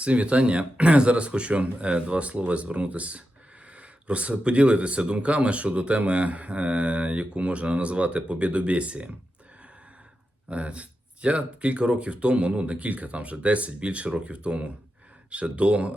Всім вітання. Зараз хочу е, два слова звернутися, поділитися думками щодо теми, е, яку можна назвати побєдобєсієм. Е, Я кілька років тому, ну не кілька, там вже 10 більше років тому, ще до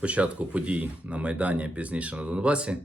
початку подій на Майдані, пізніше на Донбасі,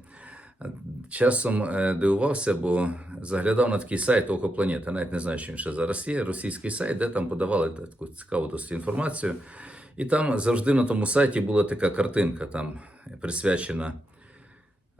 часом дивувався, бо заглядав на такий сайт Око Планети. Навіть не знаю, що він ще зараз є. Російський сайт, де там подавали таку цікаву досить інформацію. І там завжди на тому сайті була така картинка, там присвячена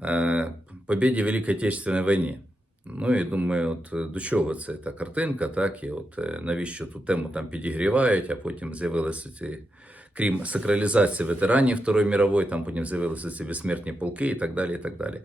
е, побіді в Великій Отечественній війні. Ну і думаю, от до чого це та картинка, так, і от е, навіщо ту тему там підігрівають, а потім з'явилися ці, крім сакралізації ветеранів Второї мірової, там потім з'явилися ці безсмертні полки і так далі. і так далі.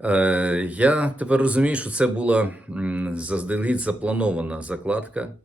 Е, я тепер розумію, що це була заздалегідь запланована закладка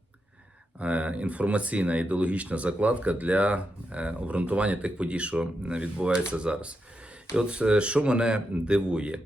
інформаційна ідеологічна закладка для е, обґрунтування тих подій, що відбуваються зараз. І от е, що мене дивує,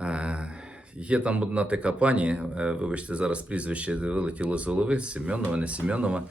Е, є там одна така пані, е, вибачте, зараз прізвище вилетіло з голови, Семенова, не Семенова,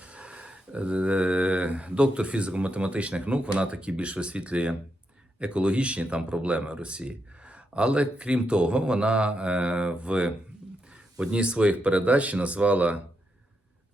е, доктор фізико-математичних наук, вона такі більш висвітлює екологічні там проблеми Росії. Але крім того, вона е, в одній з своїх передач назвала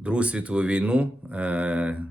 Другу світову війну, е,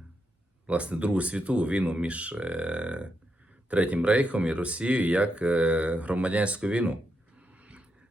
власне, Другу світову війну між е, Третім Рейхом і Росією як е, громадянську війну.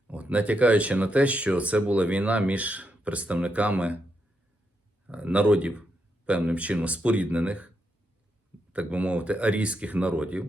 От, натякаючи на те, що це була війна між представниками народів, певним чином споріднених, так би мовити, арійських народів,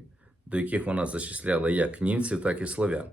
до яких вона зачисляла як німців, так і слов'ян.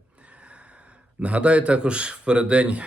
Нагадаю також в переддень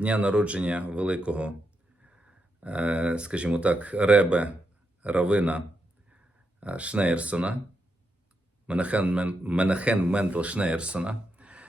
дня народження великого скажімо так, Ребе Равина е, Шнейрсона, Менахен, Мен- Менахен Мендел Шнейрсона,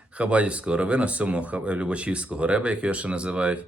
Хабадівського равина, сьомого Ха- Любачівського Ребе, як його ще називають,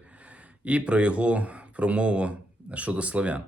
і про його промову щодо славян,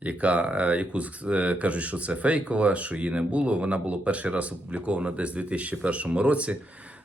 яка, е, яку е, кажуть, що це фейкова, що її не було. Вона була перший раз опублікована десь у 2001 році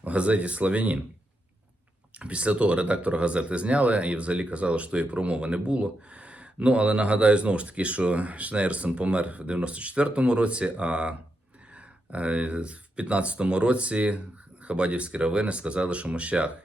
в газеті Славянін. Після того редактора газети зняли і взагалі казали, що її промови не було. Ну, але нагадаю знову ж таки, що Шнейрсон помер в 94-му році, а е, в 15-му році Хабадівські равини сказали, що Мощах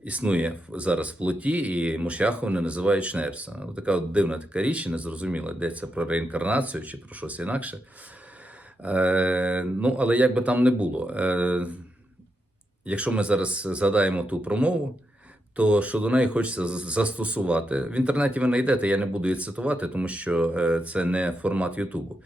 існує зараз в плоті, і Мощаху вони називають Шнейрсона. Ось така от дивна така річ, незрозуміла, йдеться про реінкарнацію чи про щось інакше. Е, ну, але як би там не було. Якщо ми зараз згадаємо ту промову, то щодо неї хочеться застосувати. В інтернеті ви знайдете, я не буду її цитувати, тому що е, це не формат Ютубу.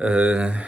Е,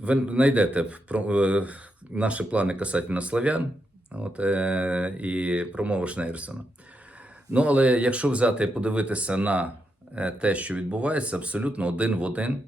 Ви знайдете е, наші плани касательно славян от, і промову Шнейрсона. Ну, але якщо взяти і подивитися на те, що відбувається, абсолютно один в один,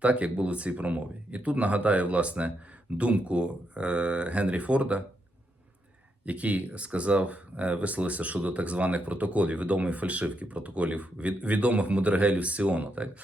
так як було в цій промові. І тут нагадаю, власне, думку е, Генрі Форда, який сказав, е, висловився щодо так званих протоколів, відомої фальшивки протоколів відомих мудрагелів Сіону. Так?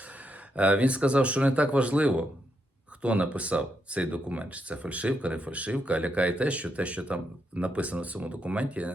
Е, Він сказав, що не так важливо, хто написав цей документ, чи це фальшивка, не фальшивка, а лякає те, що те, що там написано в цьому документі,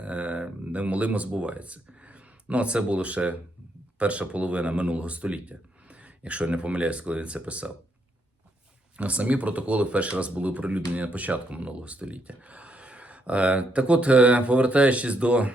невмолимо збувається. Ну, а це було ще перша половина минулого століття, якщо я не помиляюсь, коли він це писав. Самі протоколи перший раз були оприлюднені на початку минулого століття. Е, Так от, е, повертаючись до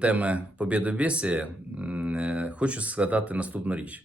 теми побєдобєсія, е, хочу згадати наступну річ.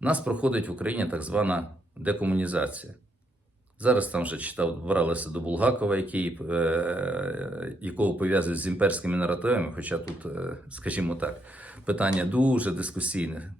У нас проходить в Україні так звана декомунізація. Зараз там вже читав, бралися до Булгакова, який, якого пов'язують з імперськими наративами, хоча тут, скажімо так, питання дуже дискусійне,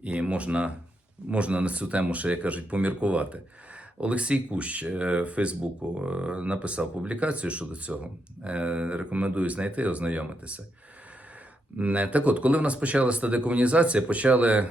і можна, можна на цю тему ще, як кажуть, поміркувати. Олексій Кущ е, Фейсбуку е, написав публікацію щодо цього. Е, Рекомендую знайти і ознайомитися. Так от, коли в нас почалася декомунізація, почали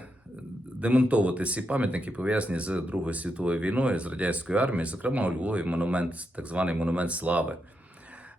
демонтовувати всі пам'ятники, пов'язані з Другою світовою війною, з радянською армією, зокрема у Львові монумент, так званий монумент слави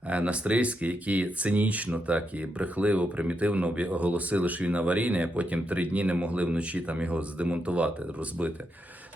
е, на Стрийський, який цинічно, так і брехливо, примітивно оголосили, що він аварійний, а потім три дні не могли вночі там його здемонтувати, розбити.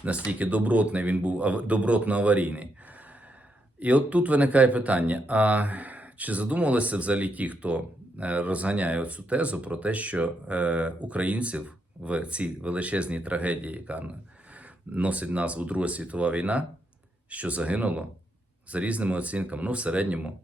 Настільки добротний він був, добротно аварійний. І от тут виникає питання: а чи задумувалися взагалі ті, хто е, розганяє цю тезу про те, що е, українців в цій величезній трагедії, яка носить назву Друга світова війна, що загинуло за різними оцінками, ну в середньому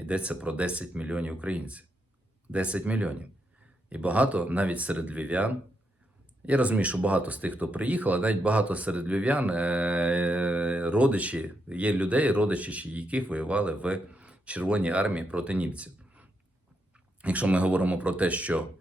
йдеться про 10 мільйонів українців. 10 мільйонів. І багато навіть серед львів'ян. Я розумію, що багато з тих, хто приїхав, а навіть багато серед львів'ян, е, родичі, є людей, родичі, яких воювали в Червоній армії проти німців. Якщо ми говоримо про те, що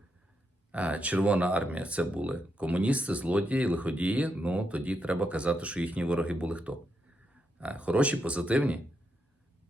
е, Червона армія це були комуністи, злодії, лиходії, ну тоді треба казати, що їхні вороги були хто? Е, Хороші, позитивні.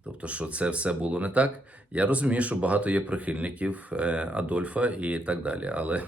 Тобто, що це все було не так. Я розумію, що багато є прихильників е, Адольфа і так далі. Але,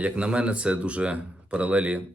як на мене, це дуже паралелі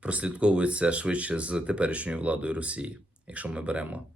прослідковуються швидше з теперішньою владою Росії, якщо ми беремо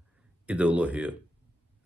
ідеологію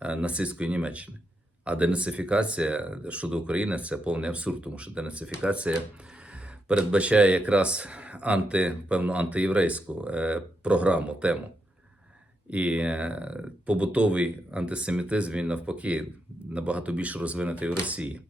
е, нацистської Німеччини. А денацифікація щодо України це повний абсурд, тому що денацифікація передбачає якраз анти, певну антиєврейську е, програму, тему. І е, побутовий антисемітизм він навпаки набагато більш розвинутий в Росії.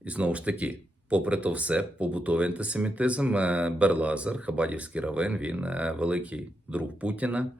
І знову ж таки, попри то все, побутовий антисемітизм, е, Берлазер, Хабадівський равин, він е, великий друг Путіна.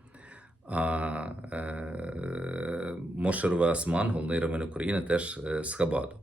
А е, Мошер Асман, головний равин України, теж з Хабаду.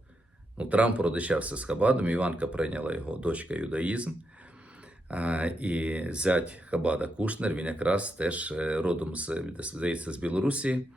Ну, Трамп родичався з Хабадом, Іванка прийняла його дочка юдаїзм. І зять Хабада Кушнер, він якраз теж е, родом з, здається, з Білорусі,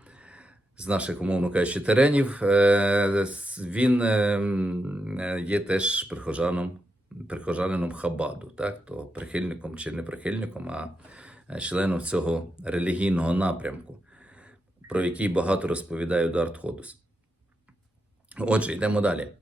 з наших, умовно кажучи, теренів. Е, Він е, є теж прихожаном, прихожанином Хабаду, так? то прихильником чи не прихильником, а членом цього релігійного напрямку, про який багато розповідає Едуард Ходус. Отже, йдемо далі.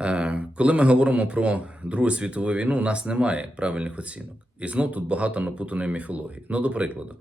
Е, Коли ми говоримо про Другу світову війну, у нас немає правильних оцінок. І знов тут багато напутаної міфології. Ну, до прикладу,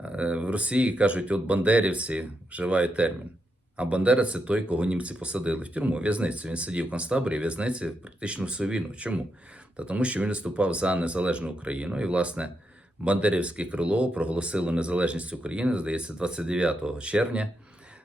е, в Росії кажуть, от бандерівці вживають термін. А Бандера це той, кого німці посадили в тюрму, в'язницю. Він сидів в концтаборі, в'язниці практично всю війну. Чому? Та тому, що він виступав за незалежну Україну. І, власне, Бандерівське крило проголосило незалежність України, здається, 29 червня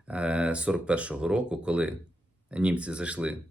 41-го року, коли німці зайшли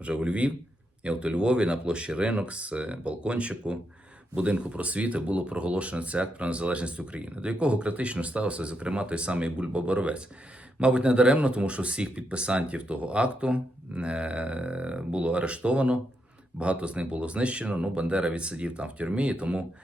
вже у Львів, і от у Львові на площі Ринок з е, балкончику будинку просвіти було проголошено цей акт про незалежність України, до якого критично ставився, зокрема, той самий Бульба Боровець. Мабуть, не даремно, тому що всіх підписантів того акту е, було арештовано, багато з них було знищено. Ну, Бандера відсидів там в тюрмі, і тому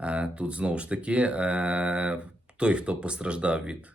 е, тут знову ж таки той, хто постраждав від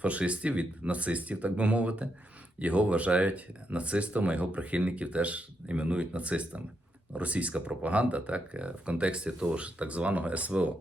фашистів, від нацистів, так би мовити, його вважають нацистом, а його прихильників теж іменують нацистами. Російська пропаганда, так, е, в контексті того ж так званого СВО.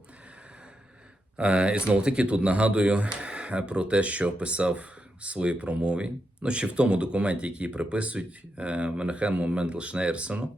Е, І знову таки тут нагадую е, про те, що писав в своїй промові, ну ще в тому документі, який приписують Менахему Менделшнейрсону,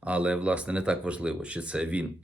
але власне не так важливо, чи це він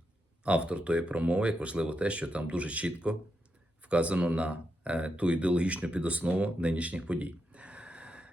автор тої промови, як важливо те, що там дуже чітко вказано на ту ідеологічну підоснову нинішніх подій.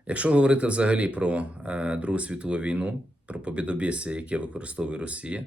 Якщо говорити взагалі про е, Другу світову війну, про побідобєсія, яке використовує Росія,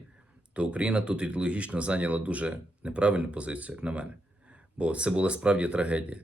то Україна тут ідеологічно зайняла дуже неправильну позицію, як на мене. Бо це була справді трагедія.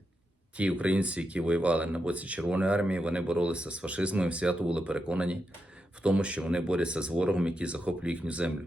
Ті українці, які воювали на боці Червоної армії, вони боролися з фашизмом і свято були переконані в тому, що вони борються з ворогом, який захоплює їхню землю.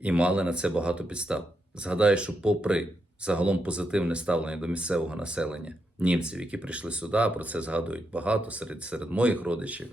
І мали на це багато підстав. Згадаю, що попри загалом позитивне ставлення до місцевого населення німців, які прийшли сюди, про це згадують багато серед, серед моїх родичів.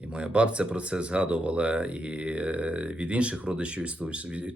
І моя бабця про це згадувала, і е, від інших родичів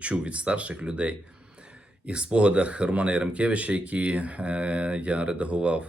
чув від старших людей. І в спогадах Романа Яремкевича, які е, я редагував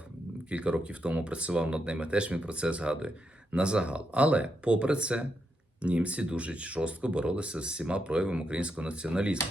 кілька років тому, працював над ними, теж він про це згадує на загал. Але попри це, німці дуже жорстко боролися з всіма проявами українського націоналізму.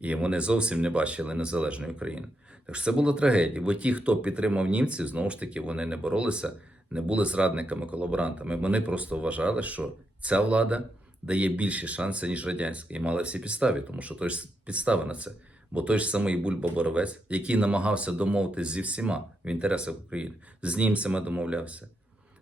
І вони зовсім не бачили незалежної України. Так що це була трагедія, бо ті, хто підтримав німців, знову ж таки, вони не боролися, не були зрадниками, колаборантами. Вони просто вважали, що ця влада дає більші шанси, ніж радянська, і мали всі підстави, тому що той ж підстави на це. Бо той ж самий Бульба Боровець, який намагався домовитись зі всіма в інтересах України, з німцями домовлявся,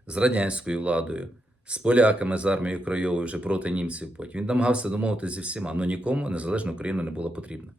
з радянською владою, з поляками з армією Крайовою вже проти німців. Потім він намагався домовитися зі всіма, але нікому незалежна Україна не була потрібна.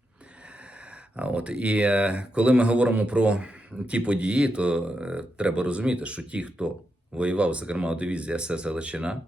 От і е, коли ми говоримо про ті події, то е, треба розуміти, що ті, хто воював, зокрема у дивізії СС Галичина,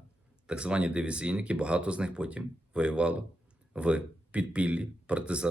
так звані дивізійники, багато з них потім воювало в підпіллі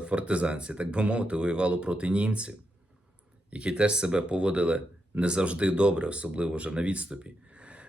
партизанці, так би мовити, воювало проти німців, які теж себе поводили не завжди добре, особливо вже на відступі.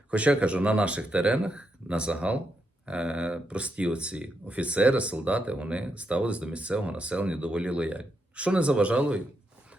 Хоча кажу, на наших теренах на загал е, прості оці офіцери, солдати, вони ставились до місцевого населення доволі лояльно. Що не заважало,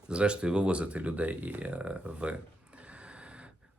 зрештою, вивозити людей і е, в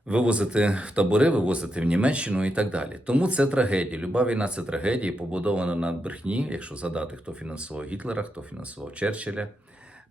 вивозити в табори, вивозити в Німеччину і так далі. Тому це трагедія. Люба війна це трагедія, побудована на брехні, якщо згадати, хто фінансував Гітлера, хто фінансував Черчилля.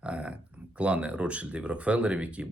Е, Клани Ротшильдів Рокфеллерів, які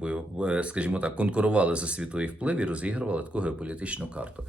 е, скажімо так, конкурували за світовий вплив і розігрували таку геополітичну карту.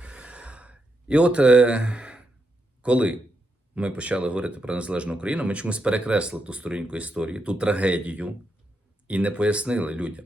І от е, коли ми почали говорити про незалежну Україну, ми чомусь перекреслили ту сторінку історії, ту трагедію, і не пояснили людям,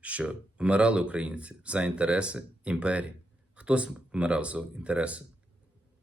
що вмирали українці за інтереси імперії. Хтось вмирав за інтереси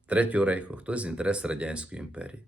Третього рейху, хтось за інтереси Радянської імперії.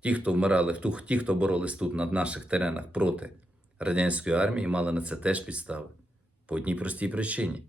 Ті, хто вмирали, ті, хто боролись тут на наших теренах проти радянської армії, мали на це теж підстави. По одній простій причині.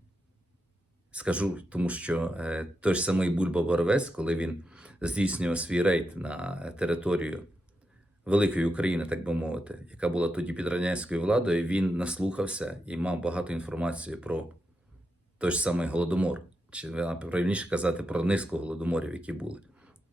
Скажу, тому що е, той ж самий Бульба Боровець, коли він здійснював свій рейд на територію великої України, так би мовити, яка була тоді під радянською владою, він наслухався і мав багато інформації про той ж самий голодомор, чи правильніше казати про низку голодоморів, які були.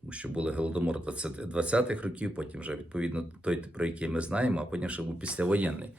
Тому що були голодомор 20 20-х років, потім вже відповідно той, про який ми знаємо, а потім ще був післявоєнний,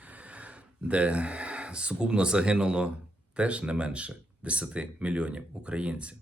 де сукупно загинуло теж не менше 10 мільйонів українців.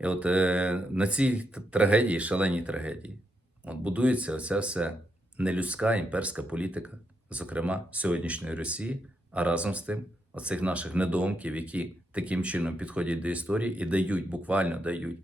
І от е, на цій трагедії, шаленій трагедії, от будується оця вся нелюдська імперська політика, зокрема сьогоднішньої Росії, а разом з тим оцих наших недоумків, які таким чином підходять до історії і дають, буквально дають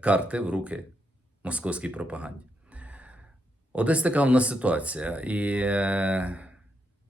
карти в руки московській пропаганді. От десь така в нас ситуація. І е,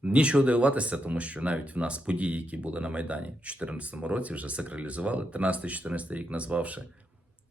нічого дивуватися, тому що навіть в нас події, які були на Майдані в 2014 році, вже сакралізували. 13-14 рік назвавши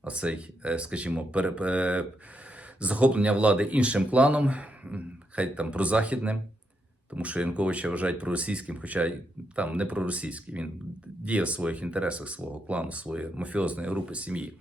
оцей, е, скажімо, пере, е, захоплення влади іншим кланом, хай там прозахідним, тому що Янковича вважають проросійським, хоча там не проросійський. Він діє в своїх інтересах свого клану, своєї мафіозної групи сім'ї.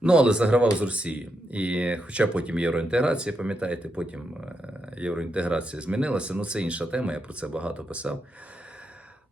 Ну, але загравав з Росією. І хоча потім євроінтеграція, пам'ятаєте, потім е, євроінтеграція змінилася, ну це інша тема, я про це багато писав.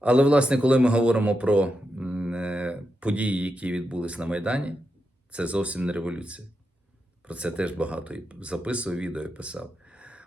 Але, власне, коли ми говоримо про е, події, які відбулись на Майдані, це зовсім не революція. Про це теж багато і записував відео і писав.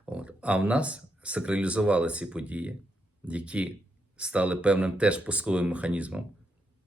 От. А в нас сакралізували ці події, які стали певним теж пусковим механізмом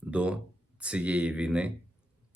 до цієї війни,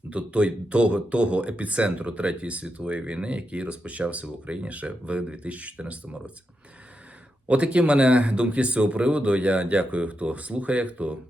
до той, того, того епіцентру Третьої світової війни, який розпочався в Україні ще в 2014 році. Отакі в мене думки з цього приводу. Я дякую, хто слухає, хто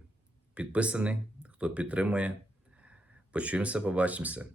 підписаний, хто підтримує. Почуємося, побачимося.